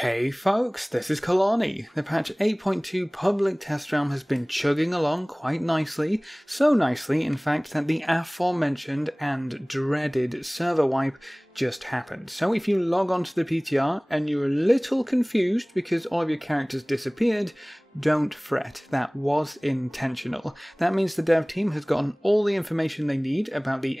Hey folks, this is Kelani. The patch 8.2 public test realm has been chugging along quite nicely, so nicely in fact that the aforementioned and dreaded server wipe just happened. So if you log onto the PTR and you're a little confused because all of your characters disappeared, don't fret, that was intentional. That means the dev team has gotten all the information they need about the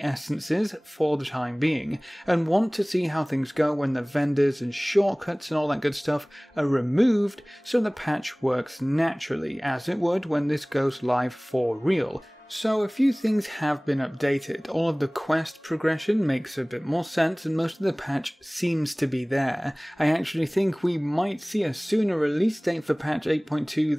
essences for the time being, and want to see how things go when the vendors and shortcuts and all that good stuff are removed so the patch works naturally, as it would when this goes live for real. So a few things have been updated. All of the quest progression makes a bit more sense and most of the patch seems to be there. I actually think we might see a sooner release date for patch 8.2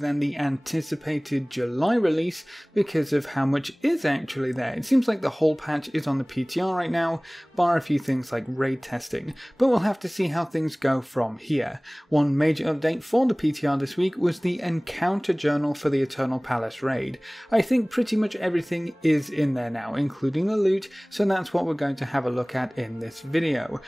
than the anticipated July release because of how much is actually there. It seems like the whole patch is on the PTR right now, bar a few things like raid testing, but we'll have to see how things go from here. One major update for the PTR this week was the encounter journal for the Eternal Palace raid. I think pretty much everything is in there now, including the loot, so that's what we're going to have a look at in this video.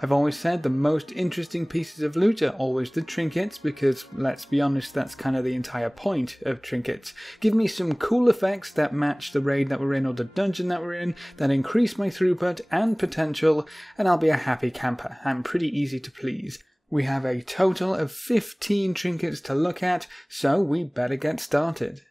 I've always said the most interesting pieces of loot are always the trinkets, because let's be honest, that's kind of the entire point of trinkets. Give me some cool effects that match the raid that we're in or the dungeon that we're in, that increase my throughput and potential, and I'll be a happy camper. I'm pretty easy to please. We have a total of 15 trinkets to look at, so we better get started.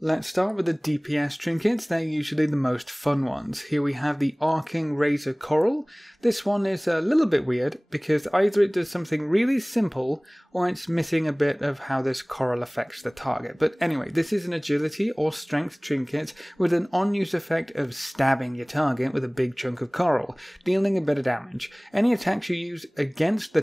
Let's start with the DPS trinkets, they're usually the most fun ones. Here we have the Arcing Razor Coral. This one is a little bit weird because either it does something really simple or it's missing a bit of how this coral affects the target. But anyway, this is an agility or strength trinket with an on-use effect of stabbing your target with a big chunk of coral, dealing a bit of damage. Any attacks you use against the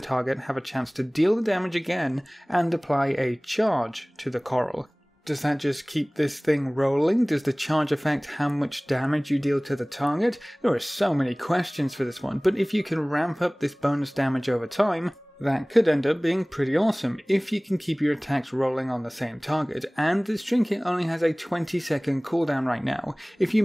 target have a chance to deal the damage again and apply a charge to the coral. Does that just keep this thing rolling? Does the charge affect how much damage you deal to the target? There are so many questions for this one, but if you can ramp up this bonus damage over time, that could end up being pretty awesome if you can keep your attacks rolling on the same target, and this trinket only has a 20 second cooldown right now. If you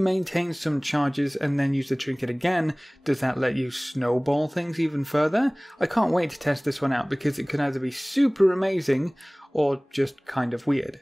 maintain some charges and then use the trinket again, does that let you snowball things even further? I can't wait to test this one out because it could either be super amazing or just kind of weird.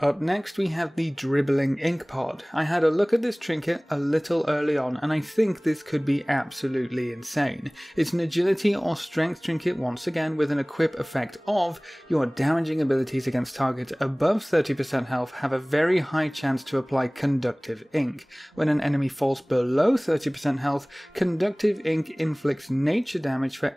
Up next we have the Dribbling Ink Pod. I had a look at this trinket a little early on and I think this could be absolutely insane. It's an agility or strength trinket once again with an equip effect of your damaging abilities against targets above 30% health have a very high chance to apply conductive ink. When an enemy falls below 30% health, conductive ink inflicts nature damage for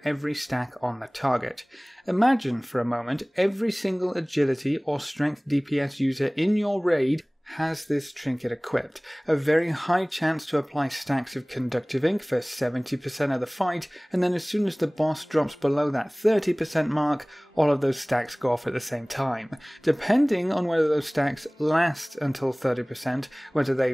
every stack on the target. Imagine for a moment every single agility or strength DPS user in your raid has this trinket equipped. A very high chance to apply stacks of conductive ink for 70% of the fight, and then as soon as the boss drops below that 30% mark, all of those stacks go off at the same time. Depending on whether those stacks last until 30%, whether they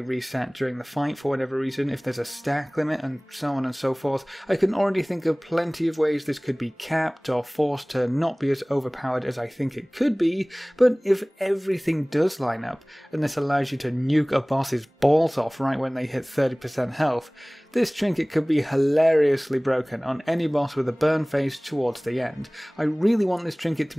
reset during the fight for whatever reason, if there's a stack limit, and so on and so forth, I can already think of plenty of ways this could be capped or forced to not be as overpowered as I think it could be, but if everything does line up, and this allows you to nuke a boss's balls off right when they hit 30% health, this trinket could be hilariously broken on any boss with a burn phase towards the end. I really want this trinket to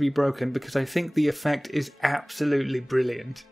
be broken because I think the effect is absolutely brilliant.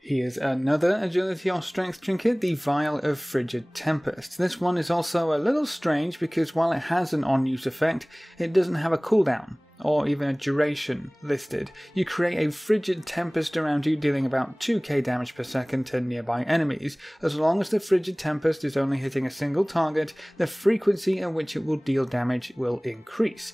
Here's another agility or strength trinket, the Vial of Frigid Tempest. This one is also a little strange because while it has an on-use effect, it doesn't have a cooldown or even a duration listed. You create a frigid tempest around you, dealing about 2k damage per second to nearby enemies. As long as the frigid tempest is only hitting a single target, the frequency at which it will deal damage will increase.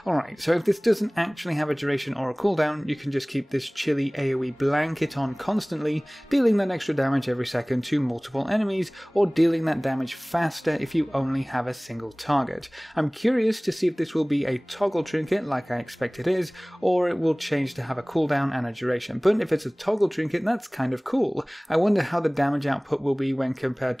Alright, so if this doesn't actually have a duration or a cooldown, you can just keep this chilly AoE blanket on constantly, dealing that extra damage every second to multiple enemies, or dealing that damage faster if you only have a single target. I'm curious to see if this will be a toggle trinket like I expect it is, or it will change to have a cooldown and a duration. But if it's a toggle trinket, that's kind of cool. I wonder how the damage output will be when compared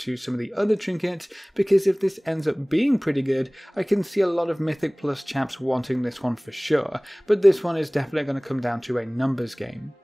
to some of the other trinkets, because if this ends up being pretty good, I can see a lot of Mythic Plus chaps wanting this one for sure. But this one is definitely going to come down to a numbers game.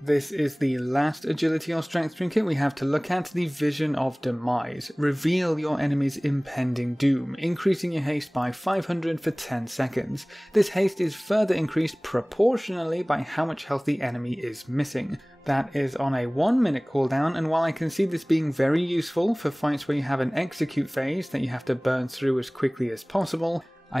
This is the last agility or strength trinket we have to look at, the Vision of Demise. Reveal your enemy's impending doom, increasing your haste by 500 for 10 seconds. This haste is further increased proportionally by how much health the enemy is missing. That is on a 1 minute cooldown, and while I can see this being very useful for fights where you have an execute phase that you have to burn through as quickly as possible, I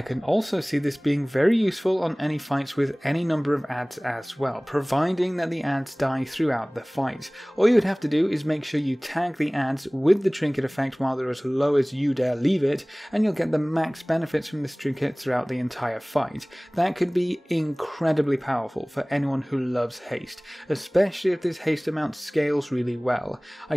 can also see this being very useful on any fights with any number of ads as well, providing that the ads die throughout the fight. All you would have to do is make sure you tag the ads with the trinket effect while they're as low as you dare leave it, and you'll get the max benefits from this trinket throughout the entire fight. That could be incredibly powerful for anyone who loves haste, especially if this haste amount scales really well. I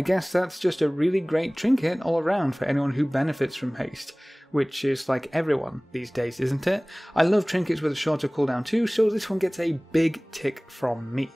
guess that's just a really great trinket all around for anyone who benefits from haste which is like everyone these days, isn't it? I love trinkets with a shorter cooldown too, so this one gets a big tick from me.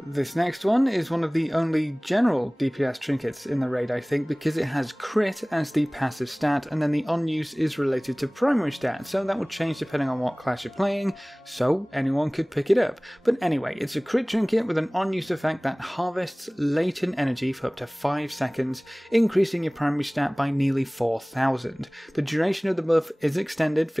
This next one is one of the only general DPS trinkets in the raid I think because it has crit as the passive stat and then the on use is related to primary stat so that would change depending on what class you're playing so anyone could pick it up. But anyway it's a crit trinket with an on use effect that harvests latent energy for up to 5 seconds increasing your primary stat by nearly 4000. The duration of the buff is extended for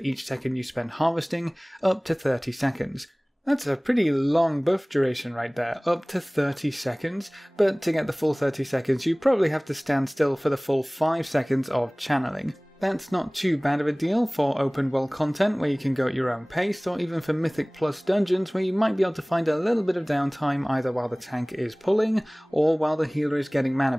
each second you spend harvesting up to 30 seconds. That's a pretty long buff duration right there, up to 30 seconds, but to get the full 30 seconds you probably have to stand still for the full 5 seconds of channeling. That's not too bad of a deal for open world content where you can go at your own pace, or even for Mythic Plus dungeons where you might be able to find a little bit of downtime either while the tank is pulling or while the healer is getting mana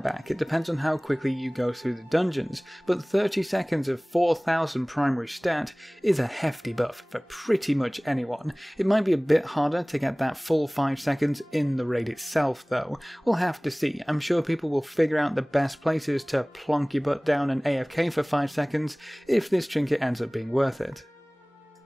back. It depends on how quickly you go through the dungeons, but 30 seconds of 4000 primary stat is a hefty buff for pretty much anyone. It might be a bit harder to get that full 5 seconds in the raid itself though. We'll have to see. I'm sure people will figure out the best places to plonk your butt down and AFK for 5 seconds seconds if this trinket ends up being worth it.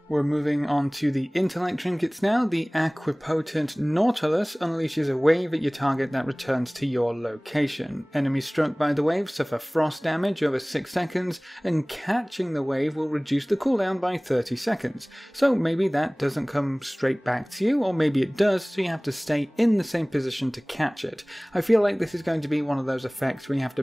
We're moving on to the intellect trinkets now. The Equipotent Nautilus unleashes a wave at your target that returns to your location. Enemies struck by the wave suffer frost damage over 6 seconds, and catching the wave will reduce the cooldown by 30 seconds. So maybe that doesn't come straight back to you, or maybe it does, so you have to stay in the same position to catch it. I feel like this is going to be one of those effects where you have to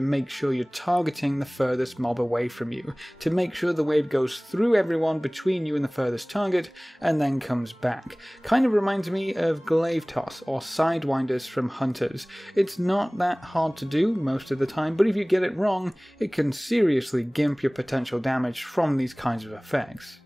make sure you're targeting the furthest mob away from you, to make sure the wave goes through everyone between you and the furthest furthest target and then comes back. Kind of reminds me of glaive toss or sidewinders from hunters. It's not that hard to do most of the time, but if you get it wrong, it can seriously gimp your potential damage from these kinds of effects.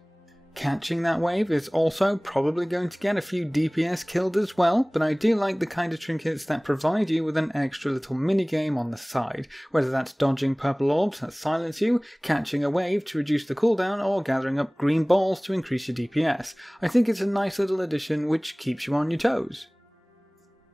Catching that wave is also probably going to get a few DPS killed as well, but I do like the kind of trinkets that provide you with an extra little minigame on the side, whether that's dodging purple orbs that silence you, catching a wave to reduce the cooldown, or gathering up green balls to increase your DPS. I think it's a nice little addition which keeps you on your toes.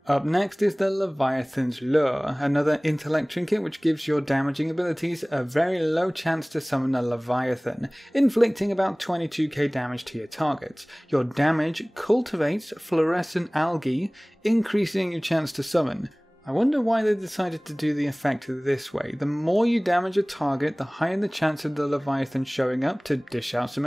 Up next is the Leviathan's Lure, another intellect trinket which gives your damaging abilities a very low chance to summon a Leviathan, inflicting about 22k damage to your targets. Your damage cultivates fluorescent algae, increasing your chance to summon. I wonder why they decided to do the effect this way. The more you damage a target, the higher the chance of the Leviathan showing up to dish out some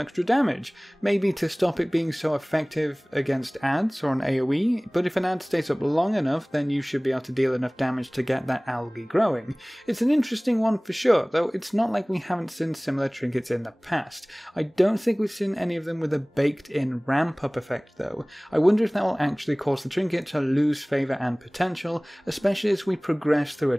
extra damage. Maybe to stop it being so effective against ads or an AoE, but if an ad stays up long enough, then you should be able to deal enough damage to get that algae growing. It's an interesting one for sure, though it's not like we haven't seen similar trinkets in the past. I don't think we've seen any of them with a baked in ramp up effect though. I wonder if that will actually cause the trinket to lose favour and potential, especially especially as we progress through a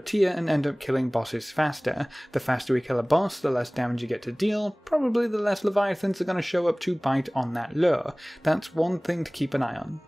tier and end up killing bosses faster. The faster we kill a boss, the less damage you get to deal, probably the less leviathans are going to show up to bite on that lure. That's one thing to keep an eye on.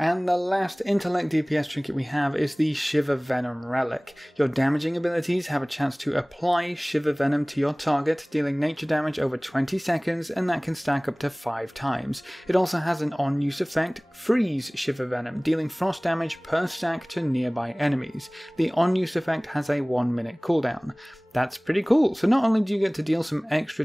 And the last intellect DPS trinket we have is the Shiver Venom Relic. Your damaging abilities have a chance to apply Shiver Venom to your target, dealing nature damage over 20 seconds, and that can stack up to 5 times. It also has an on-use effect, Freeze Shiver Venom, dealing frost damage per stack to nearby enemies. The on-use effect has a 1 minute cooldown. That's pretty cool. So not only do you get to deal some extra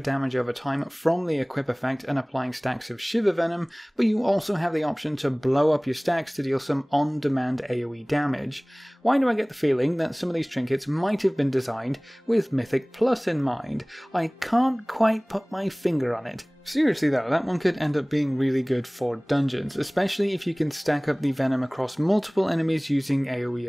damage over time from the equip effect and applying stacks of Shiver Venom, but you also have the option to blow up your stacks to deal some on-demand AoE damage. Why do I get the feeling that some of these trinkets might have been designed with Mythic Plus in mind? I can't quite put my finger on it, Seriously though, that one could end up being really good for dungeons, especially if you can stack up the venom across multiple enemies using AoE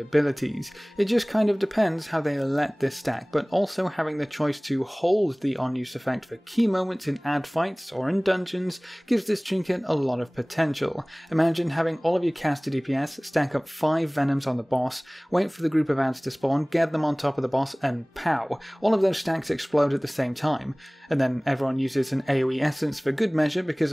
abilities. It just kind of depends how they let this stack, but also having the choice to hold the on-use effect for key moments in ad fights or in dungeons gives this trinket a lot of potential. Imagine having all of your casted DPS stack up 5 venoms on the boss, wait for the group of ads to spawn, get them on top of the boss, and pow! All of those stacks explode at the same time. And then everyone uses an AoE essence for good measure because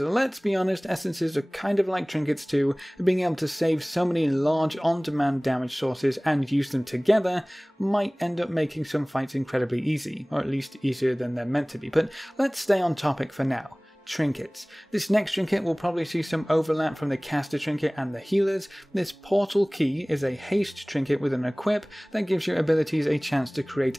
let's be honest, essences are kind of like trinkets too. Being able to save so many large on demand damage sources and use them together might end up making some fights incredibly easy, or at least easier than they're meant to be. But let's stay on topic for now trinkets. This next trinket will probably see some overlap from the caster trinket and the healers. This portal key is a haste trinket with an equip that gives your abilities a chance to create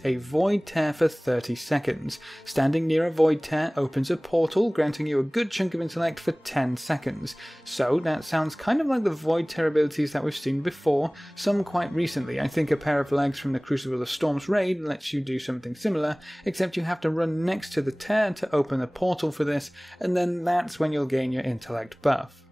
a void tear for 30 seconds. Standing near a void tear opens a portal, granting you a good chunk of intellect for 10 seconds. So that sounds kind of like the void tear abilities that we've seen before, some quite recently. I think a pair of legs from the Crucible of Storms raid lets you do something similar, except you have to run next to the tear to open the portal for this, and then that's when you'll gain your intellect buff.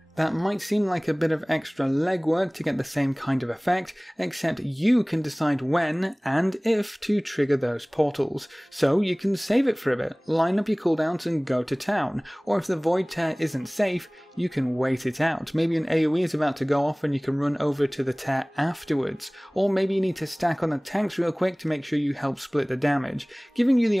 That might seem like a bit of extra legwork to get the same kind of effect, except you can decide when and if to trigger those portals. So you can save it for a bit, line up your cooldowns and go to town. Or if the Void Tear isn't safe, you can wait it out. Maybe an AoE is about to go off and you can run over to the tear afterwards. Or maybe you need to stack on the tanks real quick to make sure you help split the damage. Giving you the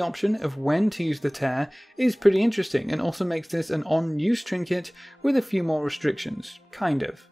option of when to use the tear is pretty interesting and also makes this an on-use trinket with a few more restrictions restrictions, kind of.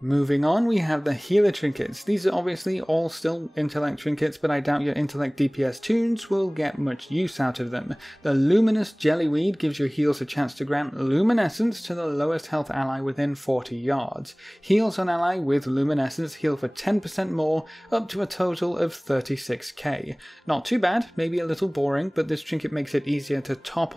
Moving on, we have the healer trinkets. These are obviously all still intellect trinkets, but I doubt your intellect DPS tunes will get much use out of them. The luminous jellyweed gives your heals a chance to grant luminescence to the lowest health ally within 40 yards. Heals on ally with luminescence heal for 10% more, up to a total of 36k. Not too bad, maybe a little boring, but this trinket makes it easier to top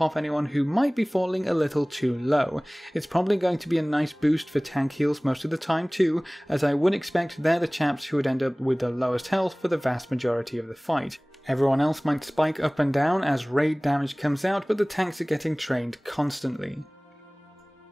off anyone who might be falling a little too low. It's probably going to be a nice boost for tank heals most of the time too, as I would expect they're the chaps who would end up with the lowest health for the vast majority of the fight. Everyone else might spike up and down as raid damage comes out, but the tanks are getting trained constantly.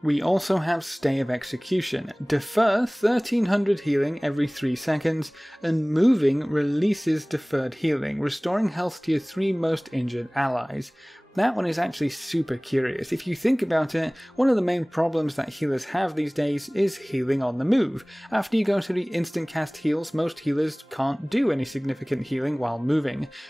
We also have Stay of Execution. Defer 1300 healing every 3 seconds, and moving releases deferred healing, restoring health to your 3 most injured allies. That one is actually super curious. If you think about it, one of the main problems that healers have these days is healing on the move. After you go through the instant cast heals, most healers can't do any significant healing while moving.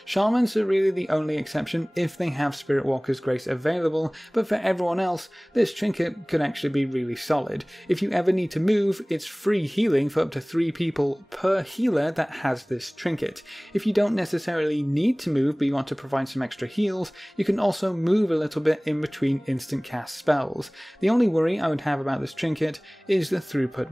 Shamans are really the only exception if they have Spirit Walker's Grace available, but for everyone else, this trinket could actually be really solid. If you ever need to move, it's free healing for up to 3 people per healer that has this trinket. If you don't necessarily need to move but you want to provide some extra heals, you can also also move a little bit in between instant cast spells. The only worry I would have about this trinket is the throughput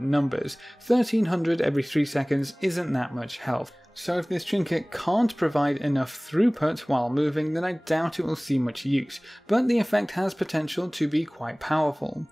numbers. 1300 every 3 seconds isn't that much health. So if this trinket can't provide enough throughput while moving, then I doubt it will see much use, but the effect has potential to be quite powerful.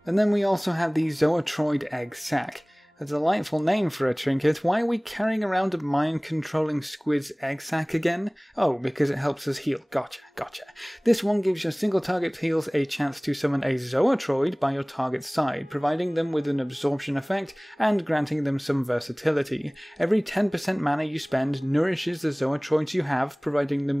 And then we also have the Zoatroid Egg Sac. A delightful name for a trinket. Why are we carrying around a mind controlling squid's egg sac again? Oh, because it helps us heal. Gotcha, gotcha. This one gives your single target heals a chance to summon a Zoatroid by your target's side, providing them with an absorption effect and granting them some versatility. Every 10% mana you spend nourishes the Zoatroids you have, providing them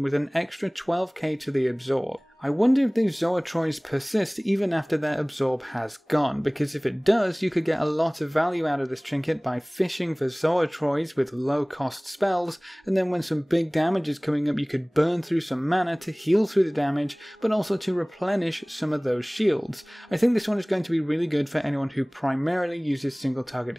with an extra 12k to the absorb. I wonder if these Zoatroids persist even after their absorb has gone, because if it does, you could get a lot of value out of this trinket by fishing for Zoatroids with low cost spells, and then when some big damage is coming up, you could burn through some mana to heal through the damage, but also to replenish some of those shields. I think this one is going to be really good for anyone who primarily uses single target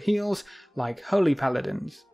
heals, like Holy Paladins.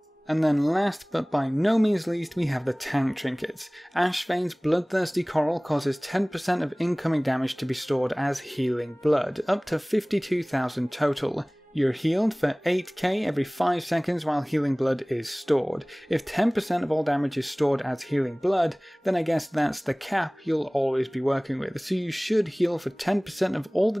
And then last but by no means least, we have the tank trinkets. Ashvane's Bloodthirsty Coral causes 10% of incoming damage to be stored as healing blood, up to 52,000 total. You're healed for 8k every 5 seconds while healing blood is stored. If 10% of all damage is stored as healing blood, then I guess that's the cap you'll always be working with. So you should heal for 10% of all the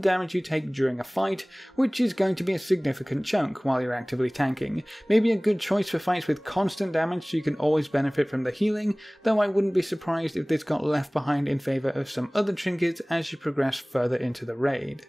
damage you take during a fight, which is going to be a significant chunk while you're actively tanking. Maybe a good choice for fights with constant damage so you can always benefit from the healing, though I wouldn't be surprised if this got left behind in favour of some other trinkets as you progress further into the raid.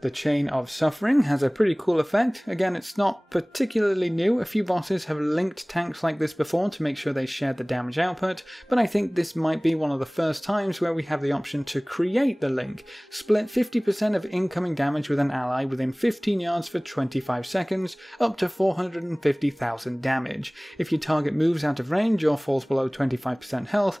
The Chain of Suffering has a pretty cool effect. Again, it's not particularly new. A few bosses have linked tanks like this before to make sure they share the damage output, but I think this might be one of the first times where we have the option to create the link. Split 50% of incoming damage with an ally within 15 yards for 25 seconds, up to 450,000 damage. If your target moves out of range or falls below 25% health,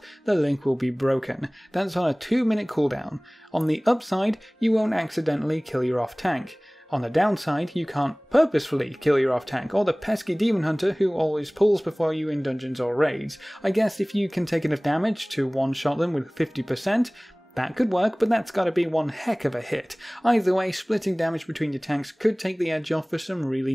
the link will be broken. That's on a 2 minute cooldown. On the upside, you won't accidentally kill your off tank. On the downside, you can't purposefully kill your off tank, or the pesky demon hunter who always pulls before you in dungeons or raids. I guess if you can take enough damage to one shot them with 50%, that could work, but that's gotta be one heck of a hit. Either way, splitting damage between your tanks could take the edge off for some really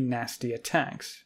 nasty attacks.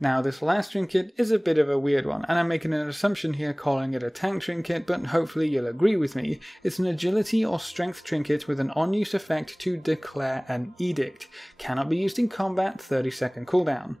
Now this last trinket is a bit of a weird one, and I'm making an assumption here calling it a tank trinket, but hopefully you'll agree with me. It's an agility or strength trinket with an on-use effect to declare an edict. Cannot be used in combat, 30 second cooldown.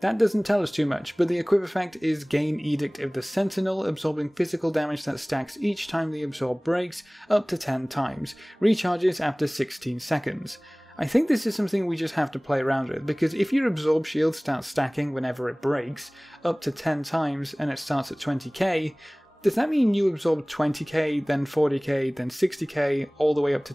That doesn't tell us too much, but the equip effect is Gain Edict of the Sentinel, absorbing physical damage that stacks each time the absorb breaks, up to 10 times, recharges after 16 seconds. I think this is something we just have to play around with, because if your absorb shield starts stacking whenever it breaks, up to 10 times, and it starts at 20k, does that mean you absorb 20k, then 40k, then 60k, all the way up to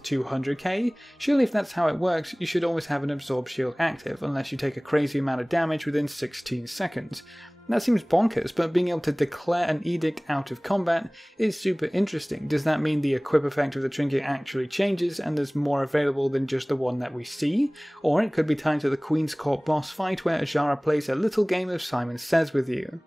200k? Surely if that's how it works, you should always have an absorb shield active, unless you take a crazy amount of damage within 16 seconds. That seems bonkers, but being able to declare an edict out of combat is super interesting. Does that mean the equip effect of the trinket actually changes and there's more available than just the one that we see? Or it could be tied to the Queen's Court boss fight where Azshara plays a little game of Simon Says with you.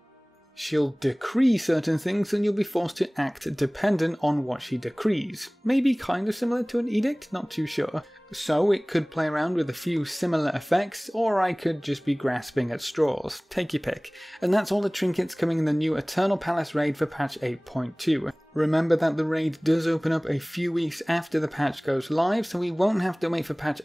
She'll decree certain things and you'll be forced to act dependent on what she decrees. Maybe kind of similar to an edict, not too sure. So it could play around with a few similar effects, or I could just be grasping at straws. Take your pick. And that's all the trinkets coming in the new Eternal Palace raid for patch 8.2. Remember that the raid does open up a few weeks after the patch goes live, so we won't have to wait for patch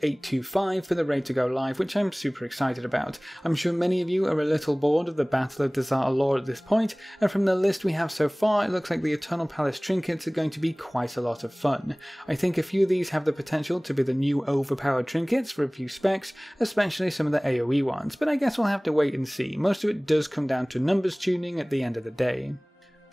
8.2.5 for the raid to go live, which I'm super excited about. I'm sure many of you are a little bored of the Battle of Dazar'alor lore at this point, and from the list we have so far, it looks like the Eternal Palace trinkets are going to be quite a lot of fun. I think a few of these have the potential to be the new overpowered trinkets for a few specs, especially some of the AoE ones, but I guess we'll have to wait and see. Most of it does come down to numbers tuning at the end of the day.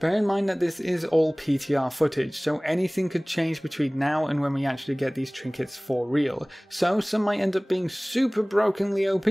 Bear in mind that this is all PTR footage, so anything could change between now and when we actually get these trinkets for real. So some might end up being super brokenly OP,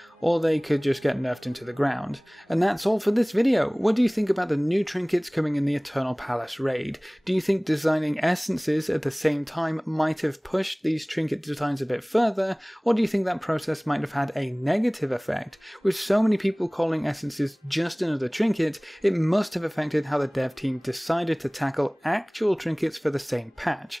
or they could just get nerfed into the ground. And that's all for this video. What do you think about the new trinkets coming in the Eternal Palace raid? Do you think designing essences at the same time might have pushed these trinket designs a bit further, or do you think that process might have had a negative effect? With so many people calling essences just another trinket, it must have affected how the dev team decided to tackle actual trinkets for the same patch.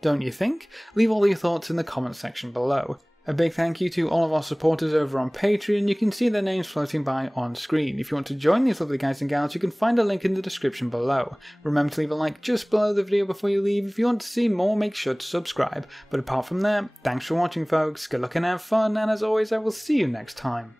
Don't you think? Leave all your thoughts in the comments section below. A big thank you to all of our supporters over on Patreon. You can see their names floating by on screen. If you want to join these lovely guys and gals, you can find a link in the description below. Remember to leave a like just below the video before you leave. If you want to see more, make sure to subscribe. But apart from that, thanks for watching folks, good luck and have fun, and as always I will see you next time.